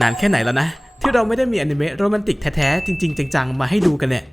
นานแค่ไหนแล้วนะ ที่เราไม่ได้มีอนิเมะโรแมนติกแท้ๆ จริง ๆ จังๆ มาให้ดูกันเนี่ย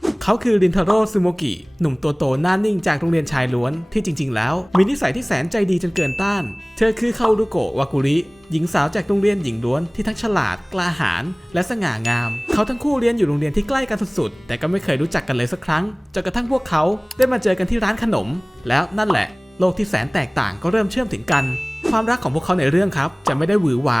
เขาคือรินทาโร่ซูโมกิ หนุ่มตัวโตหน้านิ่งจากโรงเรียนชายล้วนที่จริง ๆ แล้ว มีนิสัยที่แสนใจดีจนเกินต้าน เธอคือคารุโกะวากุริ หญิงสาวจากโรงเรียนหญิงล้วนที่ทั้งฉลาด กล้าหาญและสง่างาม เขาทั้งคู่เรียนอยู่โรงเรียนที่ใกล้กันสุดๆ แต่ก็ไม่เคยรู้จักกันเลยสักครั้งจนกระทั่งพวกเขาได้มาเจอกันที่ร้านขนม แล้วนั่นแหละ โลกที่แสนแตกต่างก็เริ่มเชื่อมถึงกัน ความรักของพวกเขาในเรื่องครับ จะไม่ได้หวือหวา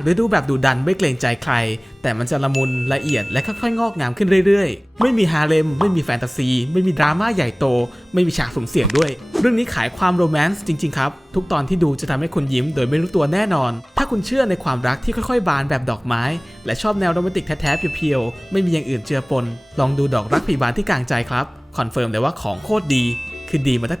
หรือดูแบบดุดันไม่เกรงใจใคร แต่มันจะละมุนละเอียดและค่อยๆงอกงามขึ้นเรื่อยๆ ไม่มีฮาเลมไม่มีแฟนตาซี ไม่มีดราม่าใหญ่โต ไม่มีฉากสมเสี่ยงด้วย เรื่องนี้ขายความโรแมนต์จริงๆครับ ทุกตอนที่ดูจะทำให้คุณยิ้มโดยไม่รู้ตัวแน่นอน ถ้าคุณเชื่อในความรักที่ค่อยๆ บานแบบดอกไม้ และชอบแนวโรแมนติกแท้ๆเพียวๆไม่มีอย่างอื่นเจือปน ลองดูดอกรักผีบานที่กลางใจครับคอนเฟิร์มเลยว่าของโคตรดี คือดีมาตั้ง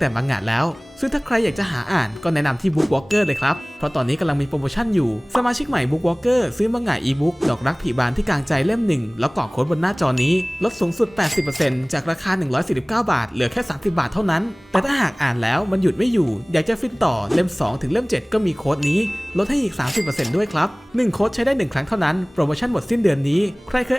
แต่บางงานแล้ว ซึ่งถ้าใครอยากจะหาอ่านก็แนะนำที่ Book Walker เลยครับ เพราะตอนนี้กำลังมีโปรโมชั่นอยู่ สมาชิกใหม่ Book Walker ซื้อมังงะอีบุ๊กดอกรักผีบานที่กลางใจเล่มหนึ่งแล้วกรอกโค้ดบนหน้าจอนี้ ลดสูงสุด 80%จากราคา 149 บาท เหลือแค่ 30 บาทเท่านั้น แต่ถ้าหากอ่านแล้วมันหยุดไม่อยู่ อยากจะฟินต่อเล่ม 2 ถึงเล่ม 7 ก็มีโค้ดนี้ ลดให้อีก 30%ด้วยครับ1โค้ดใช้ได้ 1 ครั้งเท่านั้นโปรโมชั่นหมดสิ้นเดือนนี้ใครเคย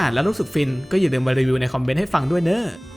อ่านแล้วรู้สึกฟินก็อย่าลืมมารีวิวในคอมเมนต์ให้ฟังด้วยเนอะ